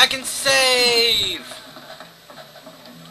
I can save!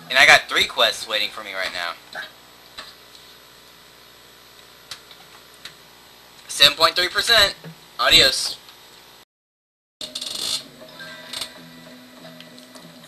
And I got three quests waiting for me right now. 7.3%. Adios.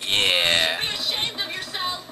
Yeah. Be ashamed of yourself.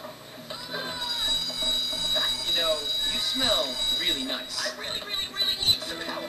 You know, you smell really nice. I really, really, really need some help.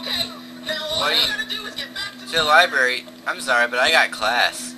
Okay, now all What do I you- gotta do is get back to To the library. I'm sorry, but I got class.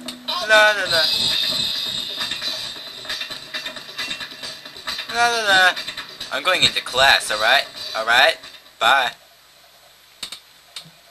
No, no, no. No, no, no. I'm going into class, alright? Alright? Bye.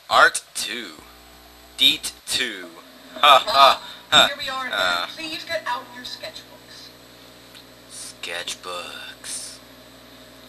Art 2. Deet 2. Ha ha ha. Here we are. Uh. Please get out your sketchbooks. Sketchbooks.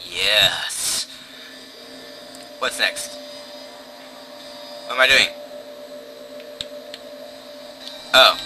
Yes. What's next? What am I doing? Oh.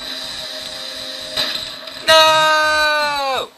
No!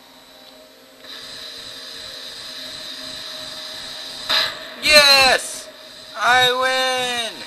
Yes! I win!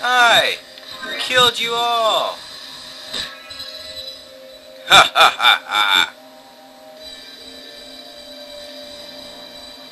I killed you all! Ha ha ha ha!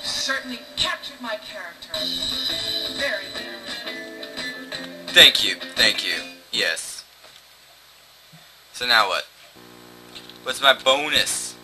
Certainly captured my character. Very, very. Thank you, thank you. Yes. So now what? What's my bonus?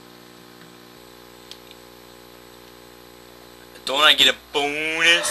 Don't I get a bonus?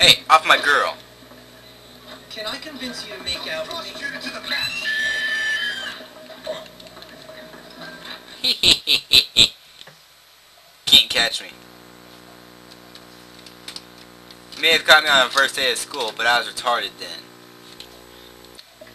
Hey, off my girl. Can I convince you to make out with me? to the match. Can't catch me. You may have caught me on the first day of school, but I was retarded then.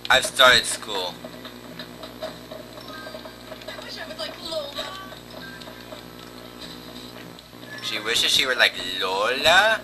I've started school. I wish I was like Lola. She wishes she were like Lola?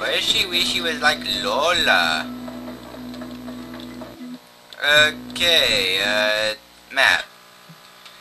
Why does she wish she was like Lola? Okay, uh, map.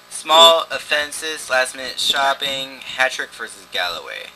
Small offenses, last minute shopping, Hattrick versus Galloway.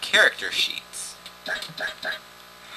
Character sheets.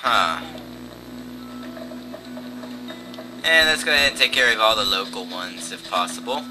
Huh. And let's go ahead and take care of all the local ones if possible.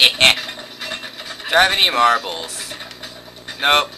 Do I have any marbles? Nope.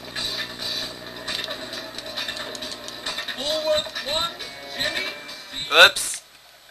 Whoops.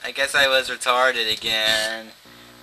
I guess I was retarded again.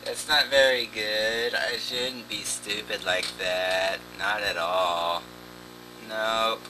That's not very good. I shouldn't be stupid like that. Not at all. Nope.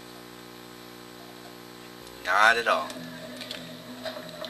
Not at all.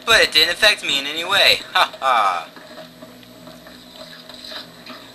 But it didn't affect me in any way. Ha ha.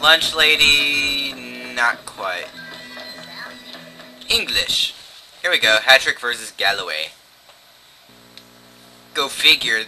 Lunch lady, not quite. English. Here we go. Hattrick versus Galloway. Go figure.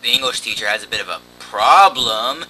The English teacher has a bit of a problem.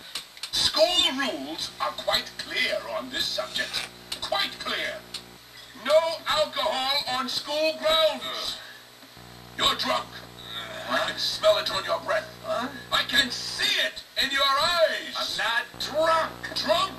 School rules are quite clear on this subject. Quite clear. No alcohol on school grounds. You're drunk. I can smell it on your breath. I can see it in your eyes. I'm not drunk. Drunk?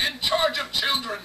In charge of children.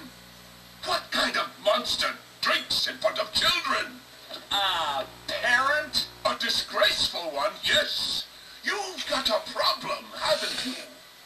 What kind of monster drinks in front of children? A parent? A disgraceful one, yes. You've got a problem, haven't you?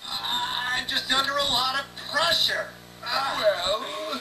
I'm just under a lot of pressure. well,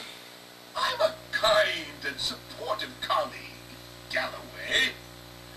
I'm a kind and supportive colleague, Galloway.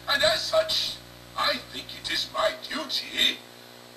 And as such, I think it is my duty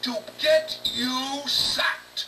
to get you sacked.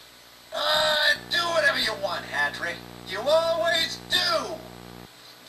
Uh, do whatever you want, Hattrick. You always do.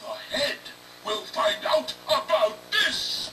The head will find out about this.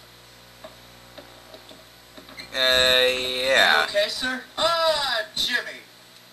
Uh, yeah. Okay, sir? Ah, Jimmy.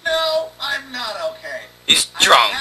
No, I'm not okay. He's I'm drunk. half drunk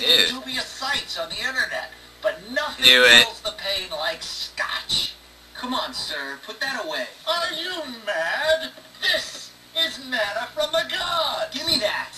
needlepoint, looking Dude. dubious sites on the internet. But nothing Do it. the pain like scotch. Come on, sir, put that away. Are you mad? This is manna from the god. Give me that.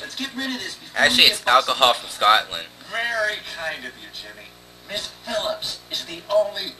Let's get rid of this before Actually, we it's get busted. alcohol from Scotland. Very kind of you, Jimmy. Miss Phillips is the only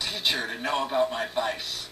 teacher to know about my vice.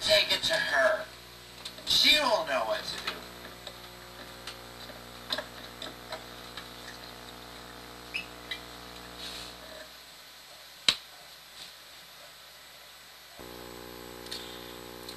Take it to her. She'll know what to do.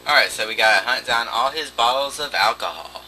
Alright, so we gotta hunt down all his bottles of alcohol.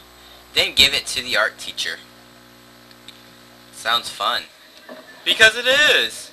Then give it to the art teacher. Sounds fun. Because it is!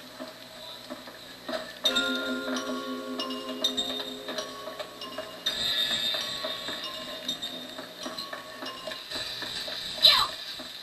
You!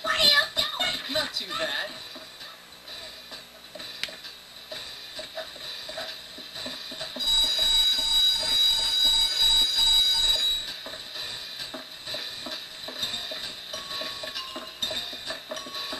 What are you doing? Not too bad.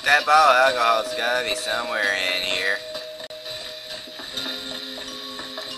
That bottle of alcohol's gotta be somewhere in here.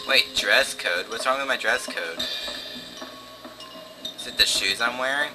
Wait, dress code? What's wrong with my dress code? Is it the shoes I'm wearing?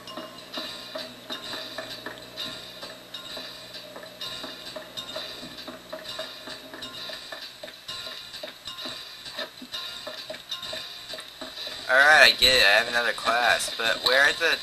Alright, I get it. I have another class, but where are the...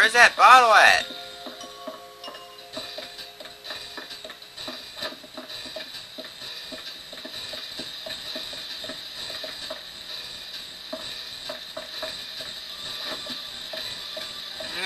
Where's that bottle at?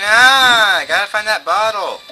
Nah, I gotta find that bottle.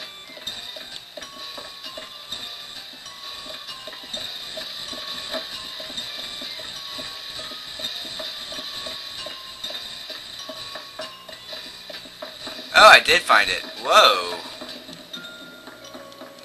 I did find it. Whoa.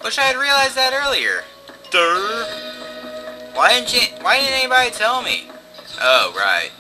Wish I had realized that earlier. Durr. Why didn't you, why didn't anybody tell me? Oh, right.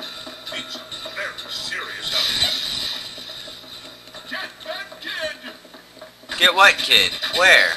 It's very serious out here. Get that kid! Get what, kid? Where?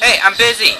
Hey, I'm busy.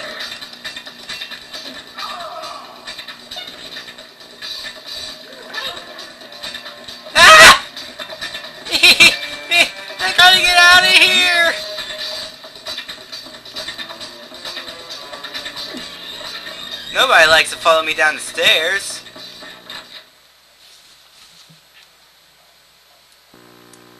Nobody likes to follow me down the stairs.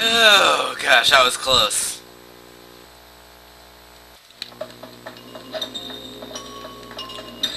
Oh gosh, I was close.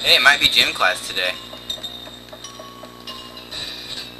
Hey, it might be gym class today.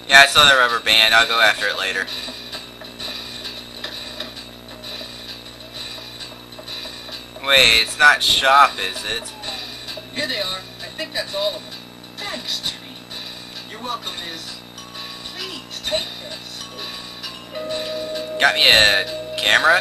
Yeah, I saw the rubber band. I'll go after it later. Wait, it's not shop, is it? Here they are. I think that's all of them. Thanks, Jimmy. You're welcome, Miss. Please take this. Got me a camera?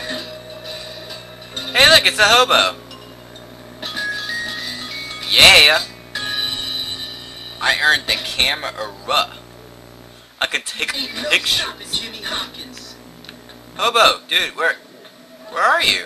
Hey look, it's a hobo. Yeah. I earned the camera. A ruh. I can take Ain't no pictures. stopping Jimmy Hopkins. Hobo, dude, where where are you?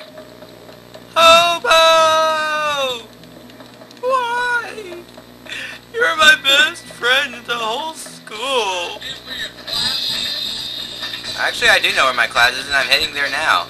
Actually, I do know where my class is, and I'm heading there now.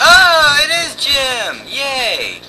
Oh, it is gym! Yay!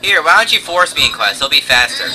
Here, why don't you force me in class? It'll be faster.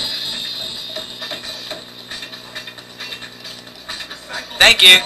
Thank you.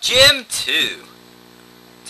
Gym 2.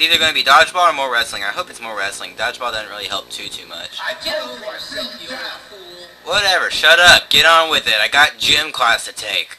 It's either going to be dodgeball or more wrestling. I hope it's more wrestling. Dodgeball doesn't really help too, too much. I told over you yourself, sit you down. old fool. Whatever, shut up. Get on with it. I got gym class to take.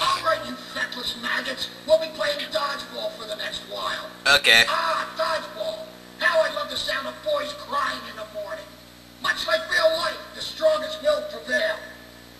All right, you feckless maggots. We'll be playing dodgeball for the next while. Okay. Ah, dodgeball. How I love the sound of boys crying in the morning. Much like real life, the strongest will prevail.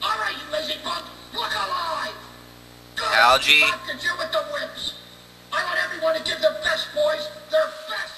All right, you lazy bug, look alive. Good. Algae. You with the whips. I want everyone to give their best, boys, their best.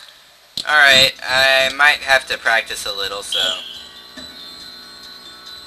Alright, I might have to practice a little, so...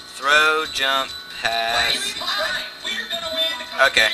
Throw, jump, pass... Okay.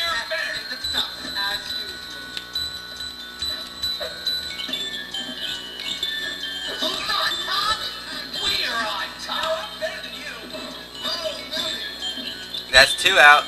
That's two out.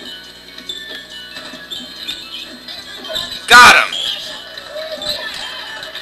Got him!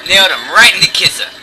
Nailed him right in the kisser.